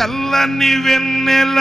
తెల్లని వెన్నెల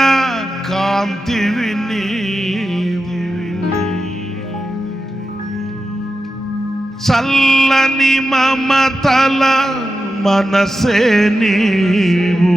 కాంతివి నీవు చల్లని మమతల మనసే నీవు.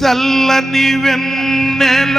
తెల్లని వెన్నెల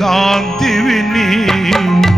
కాంతివి నీవు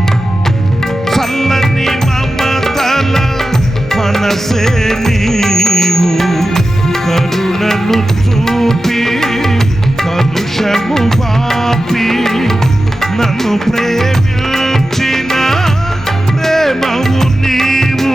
మనసే నీవు. కరుణను చూపి కలుషము పాపి. నన్ను ప్రేమించిన ప్రేమవు నీవు.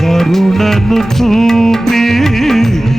కరుణను చూపి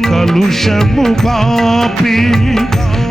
కలుషము పాపి.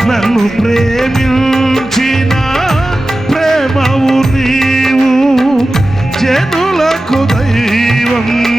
నన్ను ప్రేమించిన ప్రేమవు నీవు. జనులకు దైవం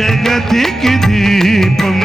జగతికి దీపం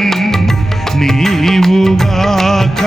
నీవుగాక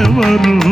ఎవరు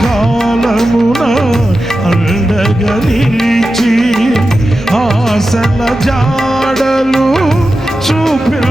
కాలమున అండగా నిలిచి ఆసన జాడలు చూపి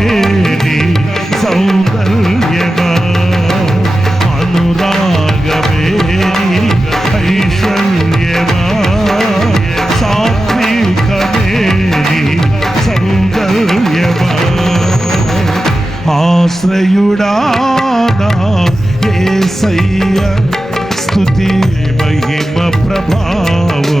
మహిమ ప్రభావము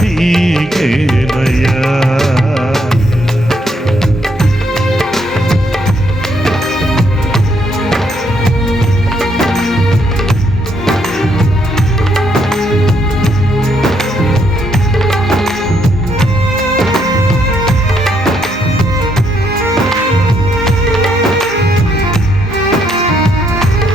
నీకేనయ్యా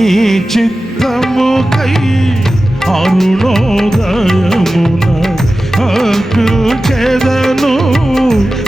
నీ చిత్తముకై అరుణోదయమున చేదను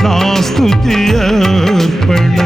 నా స్థుతి అర్పణ.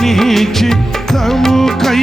నీ చిత్తముకై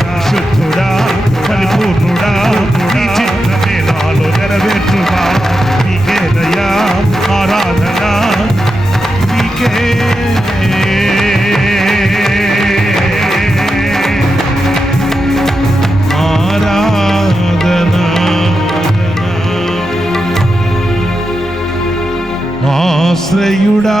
ఆశ్రయుడా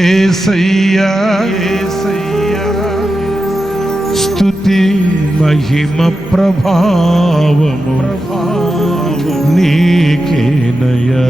ఏసయ్యా స్థుతి మహిమ ప్రభావము నీకేనయా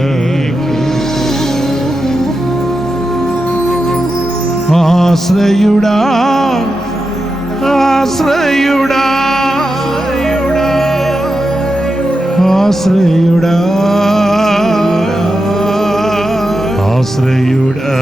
ఆశ్రయుడా ఆశ్రయుడా. ఆశ్రయుడా. ఆశ్రయుడా.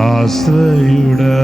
ఆశ్రయుడా.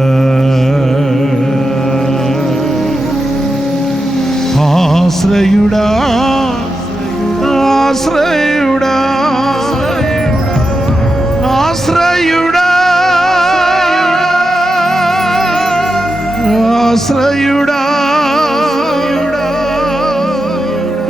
ఆశ్రయుడా. ఆశ్రయుడా. ఆశ్రయుడా. ఆశ్రయుడా.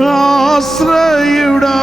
ఆశ్రయుడా.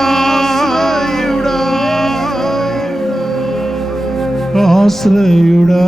ఆశ్రయుడా.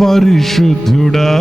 పరిశుద్ధుడా.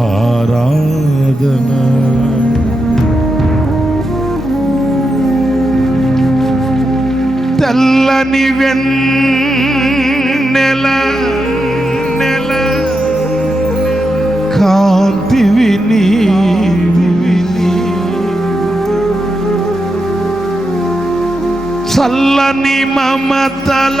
చల్లని మమతల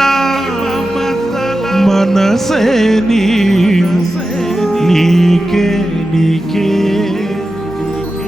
మనసే నీకే నీకే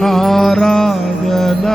ఆరాధన.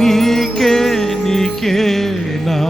నీకే నీకే నా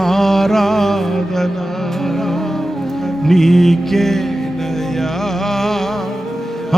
ఆరాధన. నీకే నయా.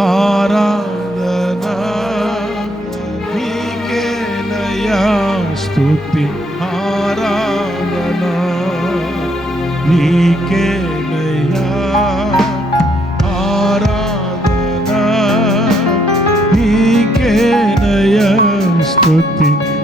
ఆరా Good thing.